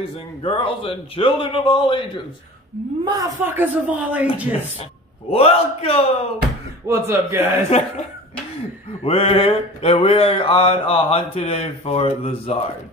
boys and girls and children of all ages. Motherfuckers of all ages. Welcome! What's up, guys? We're here and we are on a hunt today for Lazard.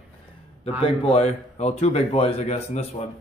The big I'm- boy. Well, two big boys, I guess, in this one.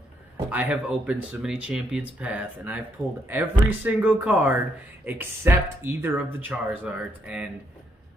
I have opened so many Champions Path, and I've pulled every single card except either of the Charizards, and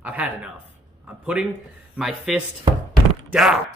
I've had enough. I'm putting my fist down.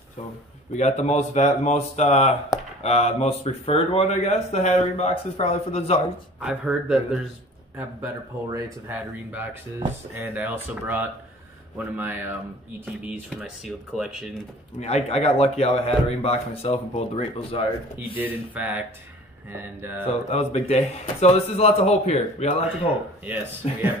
So we got the most va- most uh, uh most preferred one, I guess. The Hatterene box is probably for the Zards. I've heard that there's have better pull rates of Hatterene boxes, and I also brought one of my um, ETBs for my sealed collection. I mean, I, I got lucky I had a Hatterene box myself and pulled the Rainbow Zard. He did, in fact, and uh, So that was a big day. So this is lots of hope here. We got lots of hope. Yes, we have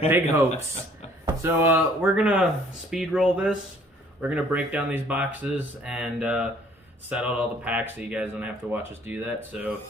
big hopes. So uh, we're gonna speed roll this. We're gonna break down these boxes and uh, set out all the packs so you guys don't have to watch us do that. So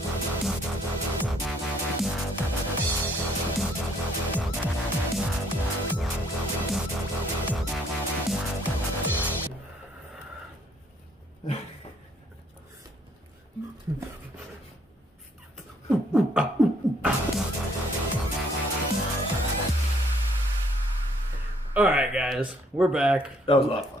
all right, guys, we're back. That was a lot of fun.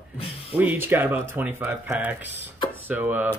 We each got about 25 packs. So uh,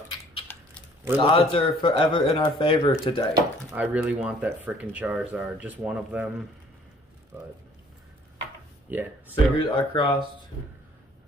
we're The looking- odds are forever in our favor today. I really want that freaking Charizard, just one of them. But yeah, so Fingers are crossed.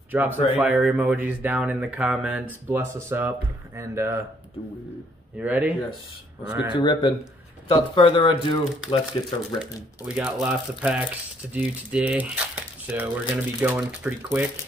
drop some Great. fire emojis down in the comments. Bless us up, and uh, Do you ready? Yes. Let's All get right. to ripping. Without further ado, let's get to ripping. We got lots of packs to do today, so we're gonna be going pretty quick.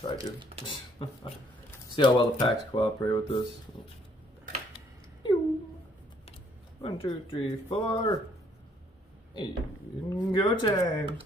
Try to. See how well the packs cooperate with this. One, two, three, four. Go time.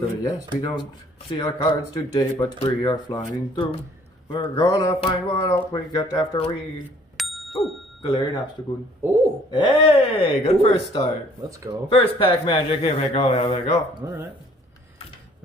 So yes, we don't see our cards today, but we are flying through. We're gonna find what else we get after we. Oh, Galarian Obstagoon. Oh, Hey, good Ooh. first start. let's go. First pack magic. Here we go. Here we go. All right,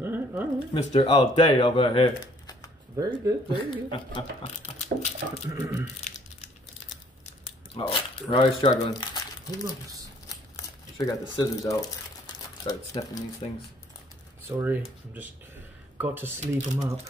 all right, all right. Mr. All Day over here. Very good, very good. Oh, we're already struggling. Who? Should have got the scissors out. Started sniffing these things. Sorry, I'm just got to sleep them up.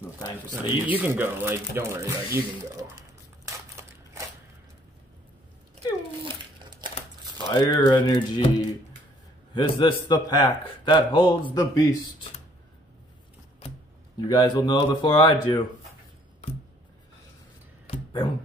No time for No, you, you can go. Like, don't worry. Like, you can go. Fire energy. Is this the pack that holds the beast? You guys will know before I do. Boom.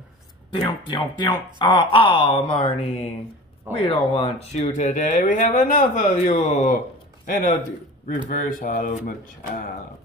Boom, boom. Ah, ah, Marnie. We don't want you today. We have enough of you. And a reverse holo Machop.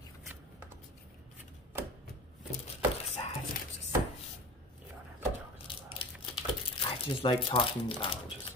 I just like talking loud. Just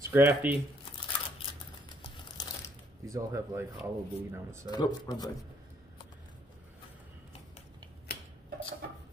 Scrafty. These all have like holo bleed on the side. Oh, one side.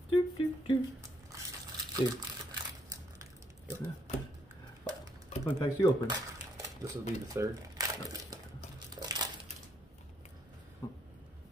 Doop, doop, doop. Dude. How many packs do you open? This will be the third.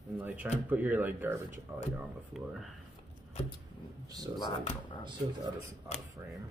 And like, try and put your like garbage oh, like on the floor. So it's, like, so it's out of out of frame.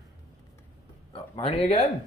Oh, Marnie again.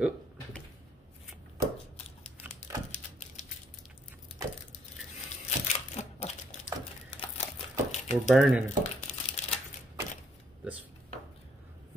Oop. We're burning. This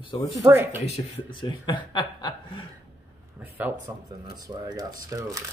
So much Frick. anticipation for this thing. I felt something. That's why I got stoked.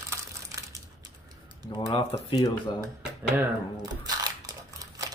Going off the fields, huh? Yeah.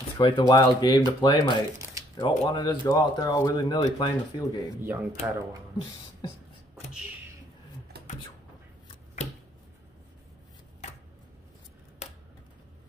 It's quite the wild game to play, mate. You don't want to just go out there all willy nilly playing the field game. Young Padawan.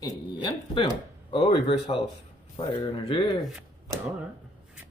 And boom. Oh, reverse health. Fire energy. All right.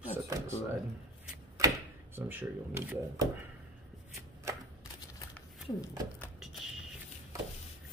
Set that aside. I'm sure you'll need that.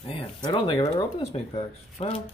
Man, I don't think I've ever opened this many packs. Well.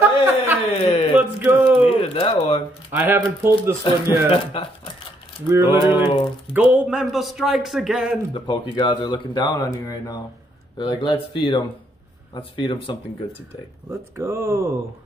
hey! Let's go! Needed that one. I haven't pulled this one yet. We're Oh. literally gold member strikes again. The Poke Gods are looking down on you right now. They're like, let's feed them. Let's feed them something good today. Let's go.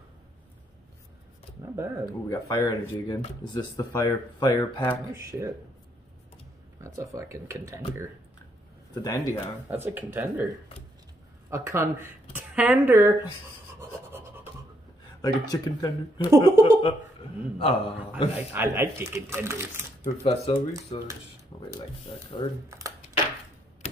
Not bad. Ooh, we got fire energy again. Is this the fire fire pack? Oh shit. That's a fucking contender. The dandy, huh? That's a contender. A contender. Like a chicken tender. I Ah. like I like chicken tenders. Professor Research. Nobody likes that card.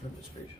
Goodness gracious.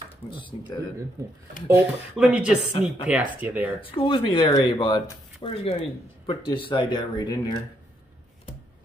Let me just sneak that in. Oh, let me just sneak past you there. Excuse me there, A-Bud. We're just gonna put this slide that right in there.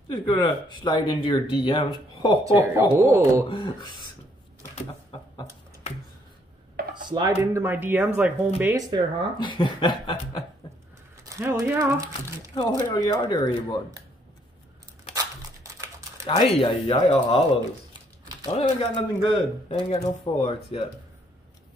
Just gonna slide into your DMs. Ho, ho, ho, Oh. Slide into my DMs like home base there, huh? Hell yeah. oh, hell yeah, there, A-Bud. Ay, ay, ay, all holos. Oh, I haven't got nothing good. I ain't got no full arts yet.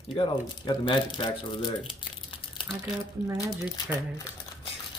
You got all, you got the magic packs over there. I got the magic pack.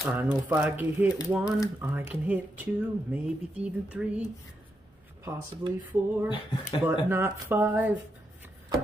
I know if I get hit one, I can hit two, maybe even three, possibly four, but not five. Oh,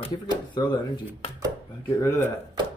I keep forgetting to throw the energy. Gotta get rid of that.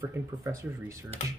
Freaking professor's research.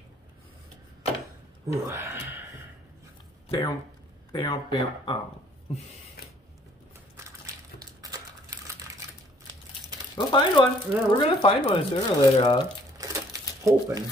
Bam, bam, bam. Oh. We'll find one. Yeah, We're gonna find one sooner or later, huh? Hoping.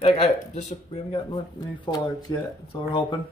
like I just we haven't gotten any full arts yet, so we're hoping.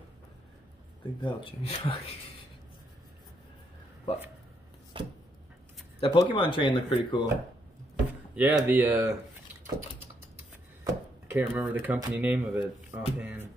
think that'll change. but that Pokemon train looked pretty cool. Yeah, the uh can't remember the company name of it offhand.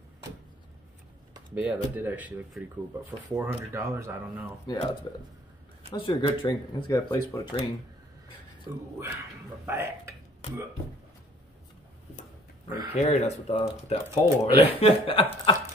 But yeah, that did actually look pretty cool. But for four hundred dollars, I don't know. Yeah, that's bad. Let's do a good train. Let's get a place to put a train. Ooh, we're back. They carried us with, the, with that pole over there.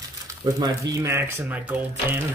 With my VMAX and my gold tin.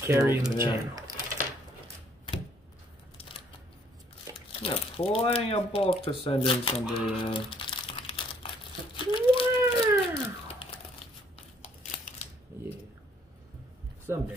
Carrying the channel. yeah, plenty of bulk to send in somebody. Man. Wow. Yeah. Someday.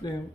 Damn.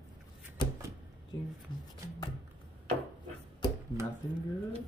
Nothing good.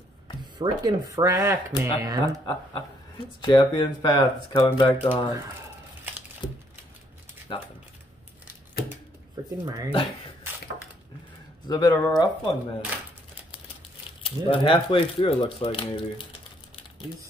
Frickin' frack, man. it's Champion's Path. It's coming back to haunt. Nothing. Frickin' man. It's a bit of a rough one, man. About halfway through, it looks like maybe. He's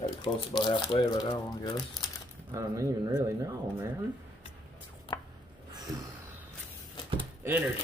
got it close about halfway, but I don't know, I guess. I don't even really know, man. Energy.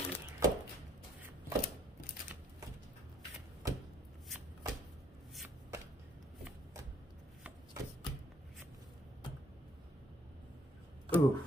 Ooh.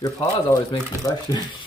Your paws always make you question.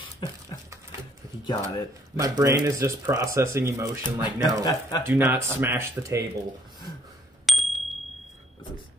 got it. My brain is just processing emotion like, no, do not smash the table.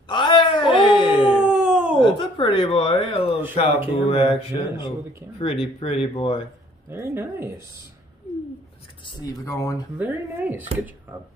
Hey! Oh! That's a pretty boy. A little Show camera. action. Yeah, Oh. Pretty, pretty boy. Very nice. Let's get the sleeve going. Very nice. Good job.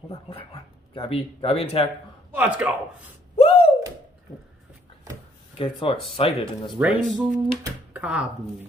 Hold on, hold on, hold on. Gotta be, gotta be intact. Let's go. Woo! I get so excited in this place. Rainbow Kabu.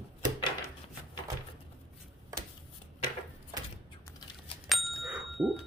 Ooh.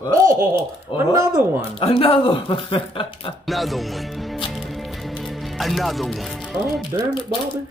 Oh, Uh-huh. another one. Another one. Another one. Another one. Oh, damn it, Bobby.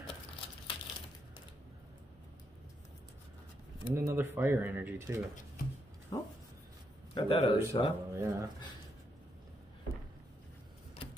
And another fire energy, too. Oh. Got that at least, huh? Oh, yeah.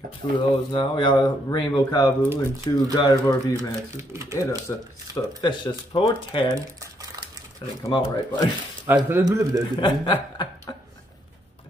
Got two of those now. We got a Rainbow Kabu and two Gardevoir VMAXs. It is a suspicious for 10. That didn't come out right, but.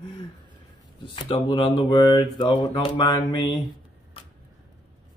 Just stumbling on the words. Don't, don't mind me.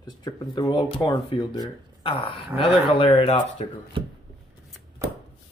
Just tripping through old cornfield there. Ah, another Galarian Obstagoon.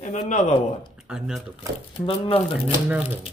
And another one. Another one. And another one. Another one.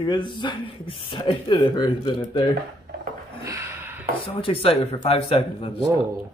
You guys are so excited at first minute there. So much excitement for five seconds. I'm just Whoa.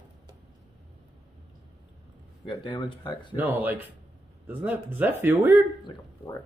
We got damage packs. here. No, like, doesn't that does that feel weird? It's like a brick.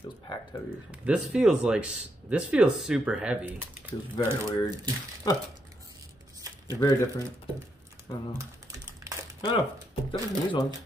Feels packed heavy or something. This feels like this feels super heavy. Feels very weird. They're very different. I don't know. I don't know. Different than these ones.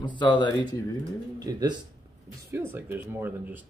I saw that ETB maybe? Dude, this this feels like there's more than just.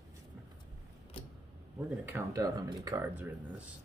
We're gonna count out how many cards are in this.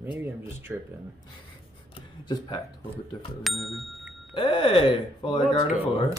Maybe I'm just tripping. Just packed a little bit differently maybe. Hey! Full Let's go. Gardevoir.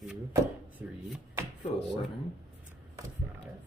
Two, three, Full four, seven. five,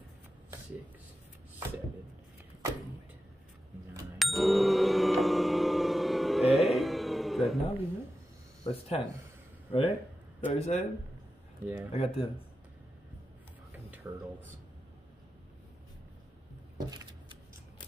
six, seven, eight, nine. Hey? Good now? That's 10. Right? What you're saying? Yeah. I got this. Fucking turtles.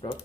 Go.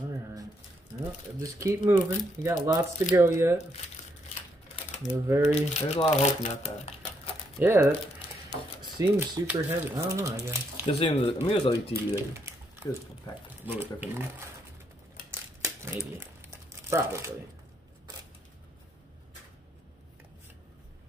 Alright. Well, just keep moving. You got lots to go yet. You're very. There's a lot of hope in that. Yeah, that seems super heavy. I don't know, I guess. Just seems, I mean, it was like TV there. It was packed a little bit differently. Maybe. Probably.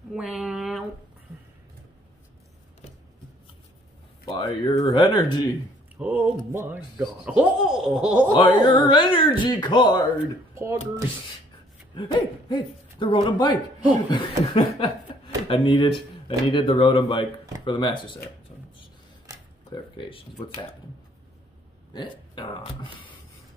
Wow. Fire energy. Oh my god. Oh! Fire energy card. Poggers. Hey, hey, the Rotom bike. Oh. I needed, I needed the Rotom bike for the master set. So just clarifications. What's happening? Eh? Uh.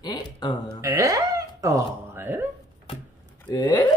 Eh? Uh. Eh? Oh, eh? Eh?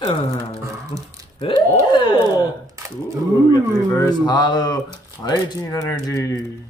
Uh. Eh? Oh. Ooh, we got the reverse holo. 19 energy.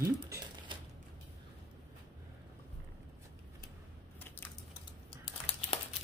Yeet.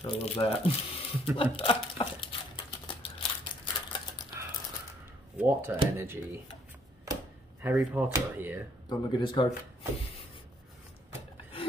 I love that. Water energy. Harry Potter here. Don't look at his card.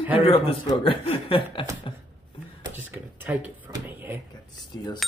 Harry Harry up Potter. this program. Just gonna take it from me, yeah? Got the steals.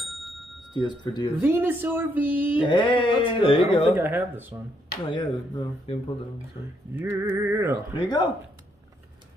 Steals for deal. Venusaur V. Hey, Let's go. there you I don't go. think I have this one. Oh yeah, no, you haven't pulled that one. Sorry. Yeah. There you go.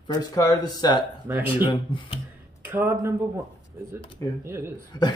First card of the set. Actually- Even. Card number one. Is it? Yeah. Yeah, it is.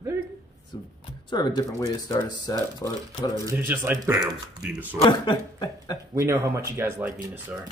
Very good. It's a, sort of a different way to start a set, but whatever. They're just like, Damn, Venusaur. we know how much you guys like Venusaur.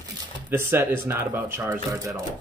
This set is not about Charizards at all.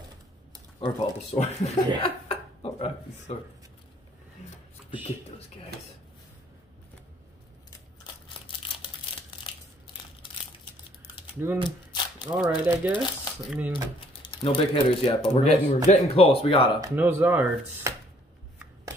or Bulbasaur. Yeah. Alright, so. Forget those guys. Doing all right, I guess. I mean, No big hitters yet, but we're No. getting we're getting close. We gotta. no Zards.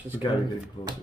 Just We gotta gotta getting closer.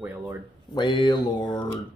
Wailord. Wailord.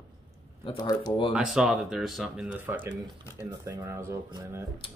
That's a hurtful one. I saw that there was something in the fucking in the thing when I was opening it,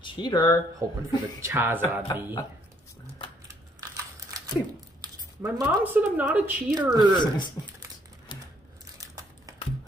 Cheater. hoping for the Charizard V. My mom said I'm not a cheater.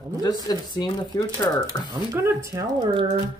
I'm just seeing the future. I'm gonna tell her.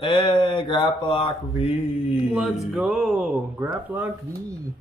Hey, Grapploct V. Let's go, Grapploct V.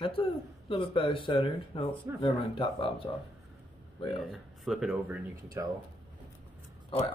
That's a little bit better centered. No, not never mind. Top bottom's off. Way Yeah. up. Flip it over and you can tell. Oh yeah.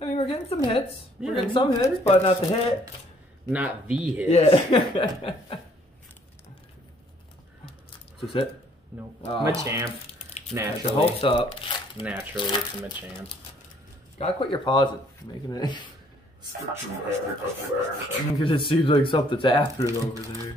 I mean, we're getting some hits. Yeah. We're getting some hits, but not the hit. Not the hit. Yeah. Is this it? Nope. Ah. Machamp. Get the Naturally. hopes up. Naturally, it's a Machamp. Gotta quit your pausing. Making it. Because it seems like something's after happening over there.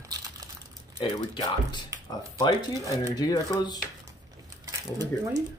Hey, we got a fighting energy that goes over here. Wait.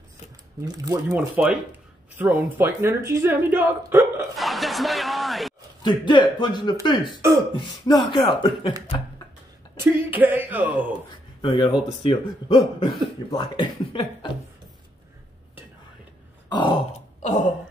You, what, you want to fight? Throwing fighting energies at me, dog? That's my eye! Take that, punch in the face. Uh, knockout. TKO! no, you gotta hold the steel. You block it. Denied. oh, oh.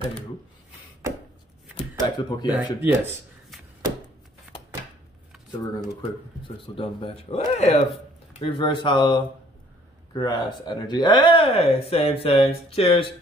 Anywho. Back to the Poke Back- action. yes. So we're gonna go quick. So slow down the batch. Oh, hey, uh, reverse holo grass energy. Hey, same, same. Cheers.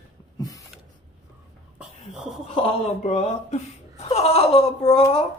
Holla, bro. Holla, bro.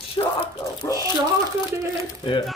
Shaka, bro. Shaka, dick! Yeah.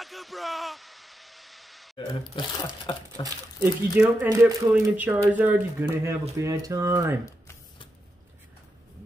If you don't end up pulling a Charizard, you're gonna have a bad time.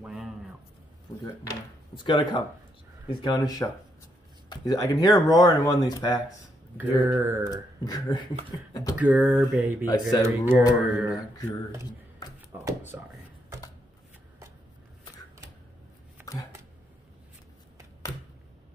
Wow. We're good. Yeah. It's gonna come. He's gonna show. He's, I can hear him roaring in one of these packs. Grr. Grr. Grr, baby. I said Very roaring. not grr. Oh, sorry.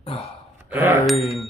Irene.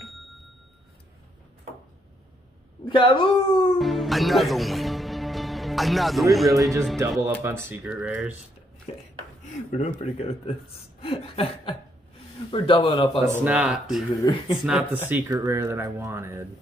Kaboom! Another one. Another Do we one. really just double up on secret rares? We're doing pretty good with this. We're doubling up on That's all not- It's not the secret rare that I wanted.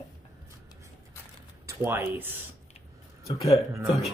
Twice. It's okay. It's okay.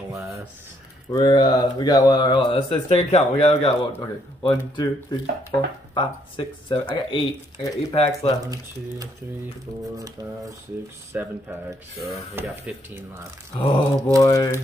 We're uh, we got one. on, Let's, let's take a count. We got we got one. Okay, one, two, three, four, five, six, seven. I got eight. I got eight packs left. One, two, three, four, five, six, seven packs. So we got 15 left. Oh boy.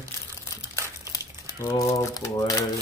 Oh boy.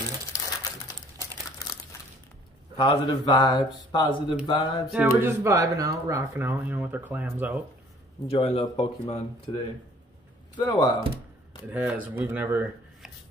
Positive vibes. Positive vibes. Yeah, we're just vibing out, rocking out, you know, with our clams out. enjoying the Pokemon today. It's been a while. It has. We've never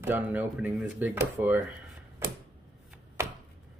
done an opening this big before.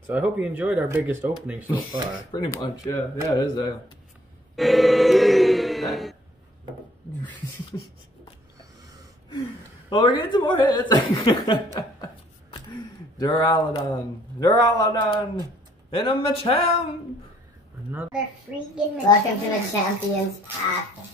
So I hope you enjoyed our biggest opening so far. Pretty much, yeah. Yeah, it is that. Uh, well, we're getting some more hits. Duraludon. Duraludon. In a Machamp. Another. freaking Welcome to the Champions Path.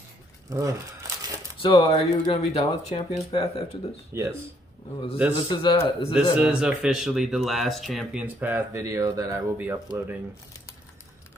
So, are you going to be done with Champions Path after this? Yes. Oh, this, This- this is it. This is, This it, is officially the last Champions Path video that I will be uploading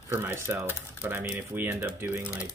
for myself. But I mean, if we end up doing like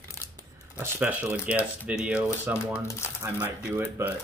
a special guest video with someone, I might do it. But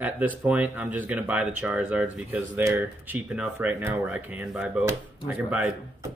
at this point, I'm just gonna buy the Charizards because they're cheap enough right now where I can buy both. I can right. buy. I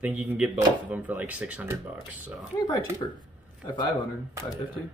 think you can get both of them for like 600 bucks. So I think you're probably cheaper. Like 500, 550.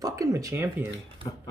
Fucking Machampion.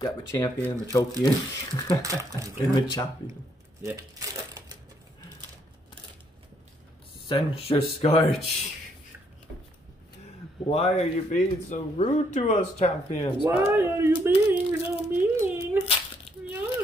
Got the champion, the Chokian, and the champion. Yeah. Centiskorch. Why are you being so rude to us, champions? Why are you being so mean?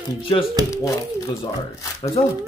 He just wants the Zard. That's all.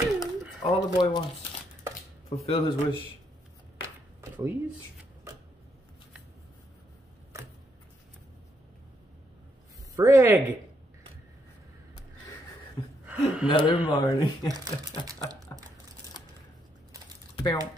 All the boy wants. Fulfill his wish. Please? Frig! Another Marty. Bow.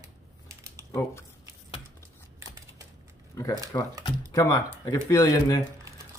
oh. Okay, come on. Come on. I can feel you in there.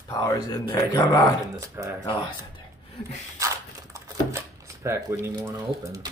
Power's in there. Come on. In this pack. Oh, it's in there. This pack wouldn't even want to open.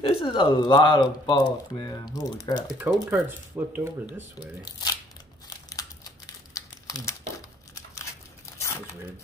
This is a lot of bulk, man. Holy crap. The code card's flipped over this way. Hmm. That was weird.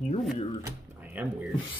You're weird. I am weird.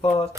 Pause.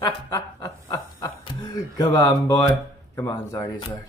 Come on, boy. Come on, Zardizard.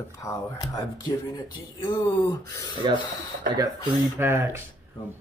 The power. I'm giving it to you. I got I got three packs. Um,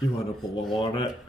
you want to blow on it?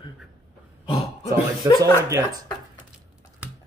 That's all I, that's all I get.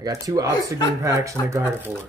I got two oxygen packs and a Gardevoir.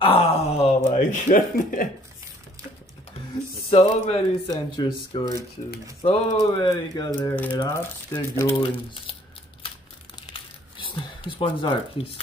Oh my goodness. So many Centiskorches. So many Galarian Obstagoons. Just one Zard, please.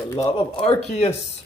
The love of Arceus.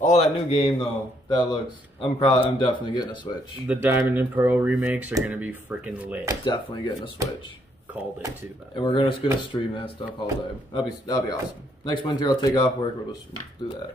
Oh, that new game though. That looks. I'm proud. I'm definitely getting a Switch. The Diamond and Pearl remakes are gonna be freaking lit. Definitely getting a Switch. Called it too. And we're gonna just gonna stream that stuff all day. That'll be that'll be awesome. Next winter I'll take off work. We'll just do that.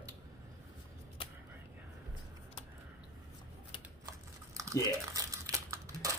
Yeah.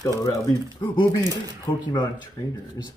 Go around. Be we'll be Pokemon trainers.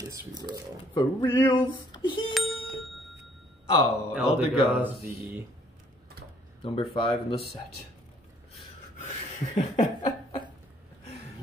Yes, we will. For reals. oh, Eldegoss. Eldegoss. Number five in the set.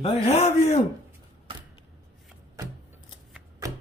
I have you! What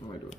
am I doing?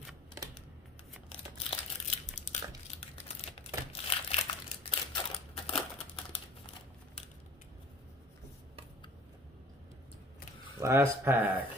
Last pack.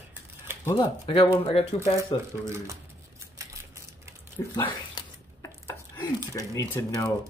Hold on. I got one I got two packs left over here. I need to know.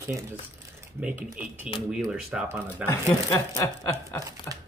Can't just make an 18 wheeler stop on a dime.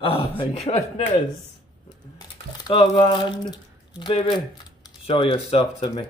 Oh my goodness. Come on, baby. Show yourself to me.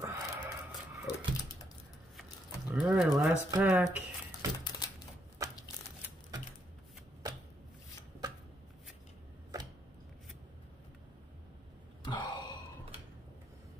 Oh. Alright, last pack.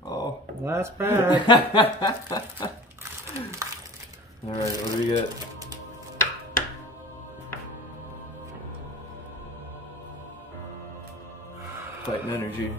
Oh. Last pack. Alright, what do we get? Fighting energy.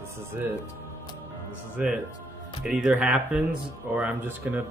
this is it. This is it. It either happens or I'm just gonna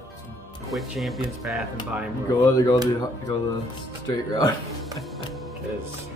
quit Champions Path and buy more. Go the go the go the straight route. Because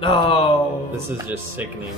No. this is just sickening.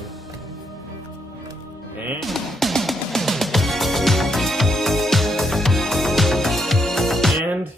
And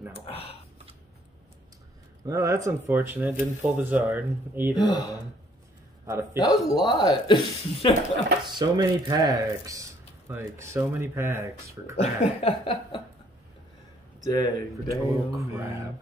no. Well, that's unfortunate. Didn't pull the Zard either of them. Out of 50. That was a lot. so many packs. Like so many packs for crap. Dang, for dang, total crap. Man,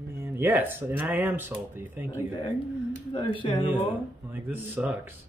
yes, and I am salty. Thank you. Okay, understandable. Yeah, like this sucks.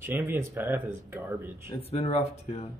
Champions Path is garbage. It's been rough too.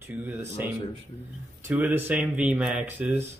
Two of the same, two of the same V Maxes,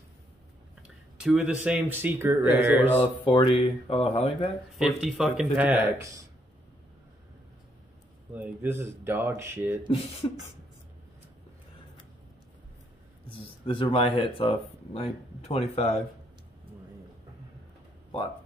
two of the same secret rares, uh, Forty. Oh, how many packs? fifty fucking 50 packs. Like this is dog shit. This is, these are my hits off my 25. What?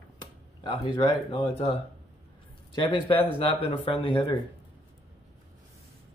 Oh, he's right. No, it's uh Champions Path has not been a friendly hitter.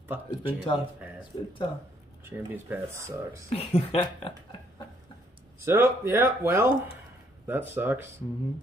Fuck It's been Champions tough. Path. It's been tough. Champions Path sucks. So, yeah, well, that sucks. mm-hmm.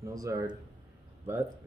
No Zard. But,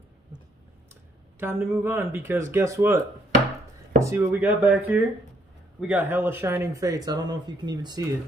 time to move on because guess what? See what we got back here? We got hella Shining Fates. I don't know if you can even see it.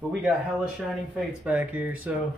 But we got hella Shining Fates back here, so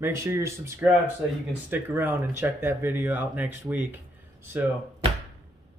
make sure you're subscribed so you can stick around and check that video out next week. So,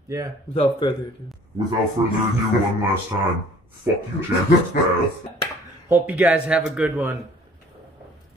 yeah. Without further ado. Without further ado, one last time, fuck you, Champions Path. Hope you guys have a good one.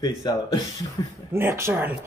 Peace out. Next one.